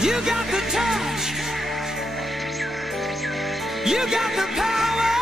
You got the touch. You got the power.